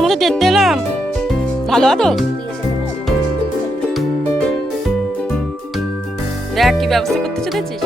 তোমাদের দেখতে এলাম ভালো আছো? দেখ, কি ব্যবস্থা করতে চলেছিস?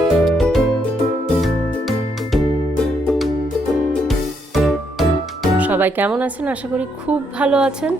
সবাই কেমন আছেন? আশা করি খুব ভালো আছেন।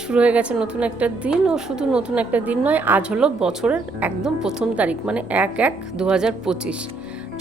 শুরু হয়ে গেছে নতুন একটা দিন ও শুধু নতুন একটা দিন নয়, আজ হলো বছরের একদম প্রথম তারিখ মানে এক এক দু হাজার পঁচিশ।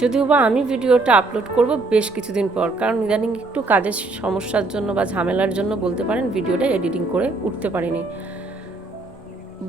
যদিও বা আমি ভিডিওটা আপলোড করব বেশ কিছুদিন পর, কারণ ইদানিং একটু কাজের সমস্যার জন্য বা ঝামেলার জন্য বলতে পারেন ভিডিওটা এডিটিং করে উঠতে পারিনি।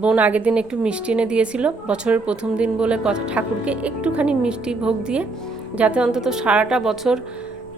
বোন আগের দিন একটু মিষ্টি এনে দিয়েছিল, বছরের প্রথম দিন বলে কথা ঠাকুরকে একটুখানি মিষ্টি ভোগ দিয়ে, যাতে অন্তত সারাটা বছর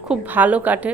খুব ভালো কাটে।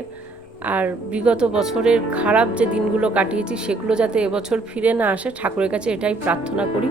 আর বিগত বছরের খারাপ যে দিনগুলো কাটিয়েছি, সেগুলো যাতে এবছর ফিরে না আসে, ঠাকুরের কাছে এটাই প্রার্থনা করি।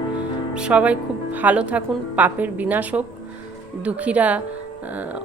সবাই খুব ভালো থাকুন, পাপের বিনাশ হোক, দুঃখীরা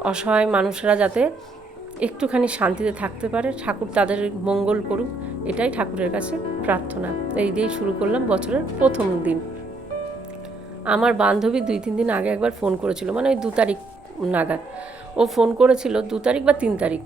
অসহায় মানুষরা যাতে একটুখানি শান্তিতে থাকতে পারে, ঠাকুর তাদের মঙ্গল করুক, এটাই ঠাকুরের কাছে প্রার্থনা। এই দিয়েই শুরু করলাম বছরের প্রথম দিন। আমার বান্ধবী দুই, তিন দিন আগে একবার ফোন করেছিল মানে ওই দু তারিখ নাগাদ। ও ফোন করেছিল দু তারিখ বা তিন তারিখ।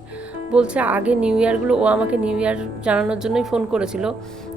বলছে, আগে নিউ ইয়ারগুলো ও আমাকে নিউ ইয়ার জানানোর জন্যই ফোন করেছিল,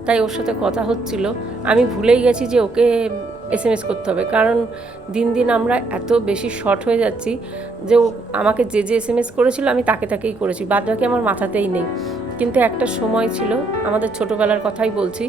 তাই ওর সাথে কথা হচ্ছিল। আমি ভুলেই গেছি যে ওকে এস এম এস করতে হবে। কারণ দিন দিন আমরা এত বেশি শর্ট হয়ে যাচ্ছি যে আমাকে যে যে এস এম এস করেছিল আমি তাকে তাকেই করেছি, বাদ বাকি আমার মাথাতেই নেই। কিন্তু একটা সময় ছিল, আমাদের ছোটোবেলার কথাই বলছি,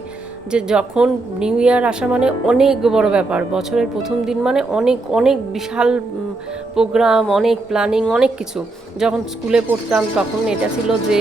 যে যখন নিউ ইয়ার আসা মানে অনেক বড় ব্যাপার, বছরের প্রথম দিন মানে অনেক অনেক বিশাল প্রোগ্রাম, অনেক প্ল্যানিং, অনেক কিছু। যখন স্কুলে পড়তাম তখন এটা ছিল যে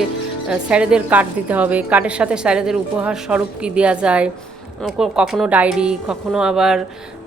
স্যারেদের কার্ড দিতে হবে, কার্ডের সাথে স্যারেদের উপহার স্বরূপ কী দেওয়া যায় কখনো ডায়েরি, কখনো আবার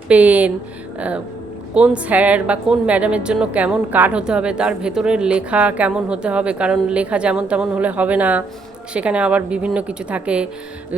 পেন কোন স্যার বা কোন ম্যাডামের জন্য কেমন কার্ড হতে হবে, তার ভেতরের লেখা কেমন হতে হবে, কারণ লেখা যেমন তেমন হলে হবে না। সেখানে আবার বিভিন্ন কিছু থাকে,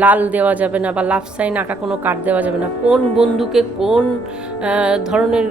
লাল দেওয়া যাবে না বা লাভ সাইন আঁকা কোনো কার্ড দেওয়া যাবে না। কোন বন্ধুকে কোন ধরনের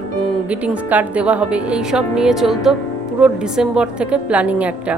গ্রিটিংস কার্ড দেওয়া হবে এই সব নিয়ে চলতো পুরো ডিসেম্বর থেকে প্ল্যানিং একটা।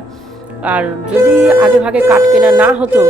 আর যদি আগে ভাগে কাঠ কেনা না হতো,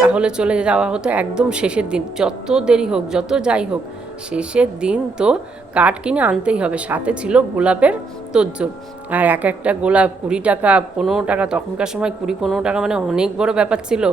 তাহলে চলে যাওয়া হতো একদম শেষের দিন। যত দেরি হোক, যত যাই হোক, শেষের দিন তো কাঠ কিনে আনতেই হবে। সাথে ছিল গোলাপের তোজ্জোর আর এক একটা গোলাপ কুড়ি টাকা, পনেরো টাকা, তখনকার সময় কুড়ি, পনেরো টাকা মানে অনেক বড় ব্যাপার ছিল।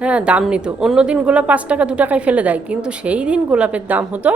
হ্যাঁ দাম নিত। অন্য দিন গোলাপ পাঁচ টাকা, দু টাকায় ফেলে দেয়। কিন্তু সেই দিন গোলাপের দাম হতো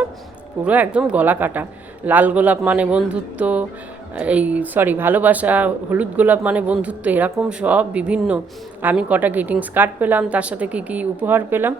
পুরো একদম গলা কাটা। লাল গোলাপ মানে বন্ধুত্ব এই সরি ভালোবাসা, হলুদ গোলাপ মানে বন্ধুত্ব, এরকম সব বিভিন্ন। আমি কটা গ্রিটিংস কার্ড পেলাম, তার সাথে কি কি উপহার পেলাম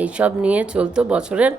এই সব নিয়ে চলতো বছরের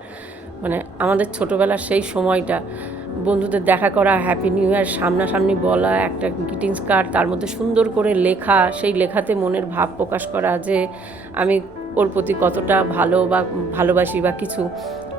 মানে আমাদের ছোটোবেলার সেই সময়টা। বন্ধুদের দেখা করা হ্যাপি নিউ ইয়ার সামনাসামনি বলা, একটা গ্রিটিংস কার্ড তার মধ্যে সুন্দর করে লেখা, সেই লেখাতে মনের ভাব প্রকাশ করা যে আমি ওর প্রতি কতটা ভালো বা ভালোবাসি বা কিছু।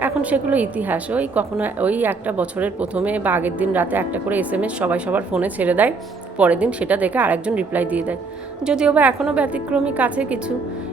এখন সেগুলো ইতিহাস। ওই কখনো ওই একটা বছরের প্রথমে বা আগের দিন রাতে একটা করে এস এম এস সবাই সবার ফোনে ছেড়ে দেয়, পরের দিন সেটা দেখে আরেকজন রিপ্লাই দিয়ে দেয়। যদিও বা এখনও ব্যতিক্রমী কাছে কিছু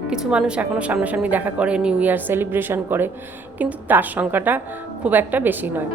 কিছু মানুষ এখনও সামনাসামনি দেখা করে নিউ ইয়ার সেলিব্রেশন করে, কিন্তু তার সংখ্যাটা খুব একটা বেশি নয়।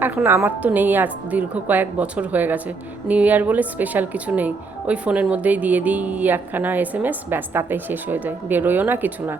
এখন আমার তো নেই, আজ দীর্ঘ কয়েক বছর হয়ে গেছে। নিউ ইয়ার বলে স্পেশাল কিছু নেই। ওই ফোনের মধ্যেই দিয়ে দিই একখানা এস এম এস ব্যাস তাতেই শেষ হয়ে যায়। বেরোয়ও না কিছু না।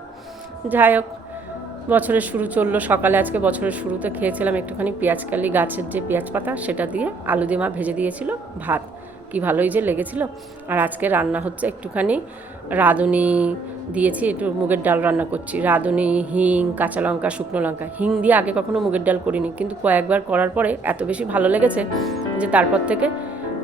যাই হোক বছরের শুরু চলল, সকালে আজকে বছরের শুরুতে খেয়েছিলাম একটুখানি পেঁয়াজকালি গাছের যে পেঁয়াজ পাতা সেটা দিয়ে আলু দিয়ে মা ভেজে দিয়েছিল, ভাত। কি ভালোই যে লেগেছিল। আর আজকে রান্না হচ্ছে একটুখানি রাঁধুনি দিয়েছি, একটু মুগের ডাল রান্না করছি। রাঁধুনি, হিং, কাঁচা লঙ্কা, শুকনো লঙ্কা। হিং দিয়ে আগে কখনো মুগের ডাল করিনি, কিন্তু কয়েকবার করার পরে এত বেশি ভালো লেগেছে যে তারপর থেকে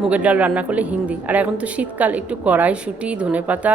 মুগের ডাল রান্না করলে হিং দিই। আর এখন তো শীতকাল, একটু কড়াইশুঁটি ধনে পাতা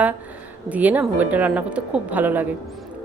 দিয়ে না মুগের ডাল রান্না করতে খুব ভালো লাগে।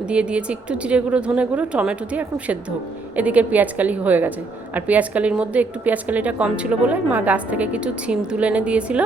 দিয়ে দিয়েছি একটু জিরে গুঁড়ো, ধনে গুঁড়ো, টমেটো দিয়ে এখন সেদ্ধ হোক। এদিকে পেঁয়াজকালি হয়ে গেছে। আর পেঁয়াজকালির মধ্যে একটু পেঁয়াজকালিটা কম ছিল বলে মা গাছ থেকে কিছু ছিম তুলে এনে দিয়েছিল,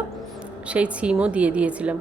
সেই ছিমও দিয়ে দিয়েছিলাম।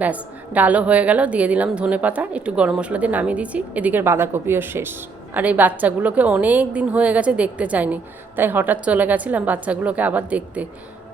ব্যাস, ডালও হয়ে গেল, দিয়ে দিলাম ধনে পাতা, একটু গরম মশলা দিয়ে নামিয়ে দিয়েছি। এদিকের বাঁধাকপিও শেষ। আর এই বাচ্চাগুলোকে অনেক দিন হয়ে গেছে দেখতে চাইনি, তাই হঠাৎ চলে গেছিলাম বাচ্চাগুলোকে আবার দেখতে।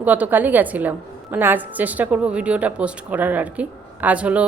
গতকালই গেছিলাম। মানে আজ চেষ্টা করব ভিডিওটা পোস্ট করার আর কি। আজ হলো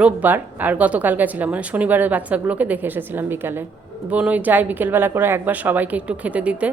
রোববার, আর গতকাল গেছিলাম মানে শনিবারের বাচ্চাগুলোকে দেখে এসেছিলাম বিকালে। বোন ওই যাই বিকেলবেলা করে একবার সবাইকে একটু খেতে দিতে,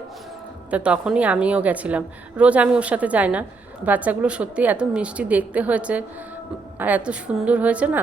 তো তখনই আমিও গেছিলাম। রোজ আমি ওর সাথে যাই না। বাচ্চাগুলো সত্যি এত মিষ্টি দেখতে হয়েছে, আর এত সুন্দর হয়েছে না,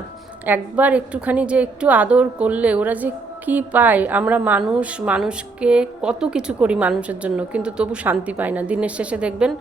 একবার একটুখানি যে একটু আদর করলে ওরা যে কি পায়, আমরা মানুষ, মানুষকে কত কিছু করি মানুষের জন্য, কিন্তু তবু শান্তি পায় না। দিনের শেষে দেখবেন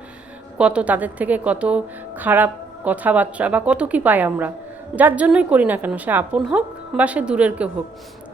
কত তাদের থেকে কত খারাপ কথাবার্তা বা কত কি পাই আমরা। যার জন্যই করি না কেন, সে আপন হোক বা সে দূরের কেউ হোক।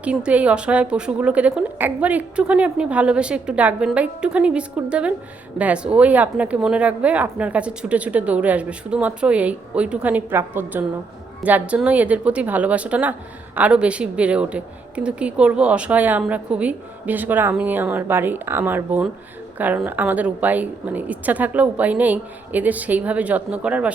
কিন্তু এই অসহায় পশুগুলোকে দেখুন, একবার একটুখানি আপনি ভালোবেসে একটু ডাকবেন বা একটুখানি বিস্কুট দেবেন, ব্যাস, ওই আপনাকে মনে রাখবে, আপনার কাছে ছুটে ছুটে দৌড়ে আসবে। শুধুমাত্র এই, ওইটুখানি প্রাপ্যর জন্য। যার জন্যই এদের প্রতি ভালোবাসাটা না আরও বেশি বেড়ে ওঠে। কিন্তু কি করব, অসহায় আমরা খুবই, বিশেষ করে আমি, আমার বাড়ি, আমার বোন কারণ আমাদের উপায় মানে ইচ্ছা থাকলেও উপায় নেই এদের সেইভাবে যত্ন করার বা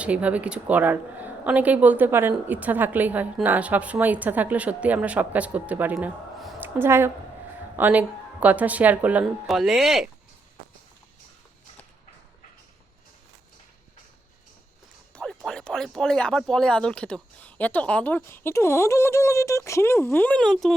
সেইভাবে কিছু করার। অনেকেই বলতে পারেন ইচ্ছা থাকলেই হয়। না সব সময় ইচ্ছা থাকলে সত্যি আমরা সব কাজ করতে পারি না। যাই হোক, অনেক কথা শেয়ার করলাম। বলে। পলে পলে পলে আবার পলে আদর খেত। এত আদর, একটু আদর আদর খেলে হবে না তো?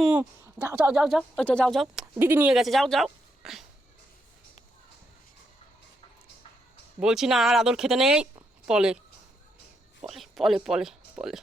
যাও যাও যাও যাও যাও যাও। দিদি নিয়ে গেছে, যাও যাও। বলছি না আর আদর খেতে নেই। পলে। পলে পলে পলে পলে।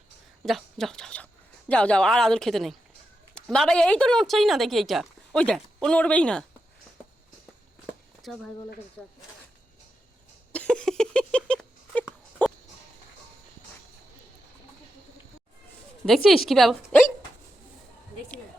যাও যাও যাও যাও। যাও যাও আর আদর খেতে নেই। বাবা এই তো নড়ছেই না দেখি এইটা। ওই দেখ ও নড়বেই না। দেখছিস কি ব্যবস্থা এই!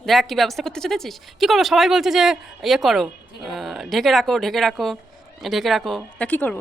দেখ কি ব্যবস্থা করতে চেয়েছিস। কি করব? সবাই বলছে যে ইয়ে করো। ঢেকে রাখো ঢেকে রাখো ঢেকে রাখো। তা কি করব?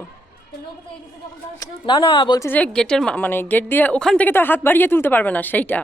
না না বলছে যে গেটের মানে গেট দিয়ে ওখান থেকে তো হাত বাড়িয়ে তুলতে পারবে না সেইটা।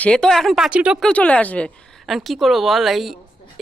সে তো এখন পাঁচিল টপকেও চলে আসবে। আর কি করব বল এই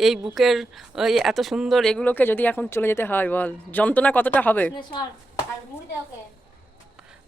এই বুকের ওই এত সুন্দর এগুলোকে যদি এখন চলে যেতে হয় বল যন্ত্রণা কতটা হবে?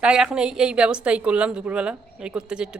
তাই এখন এই এই ব্যবস্থাই করলাম দুপুরবেলা এই করতে যে একটু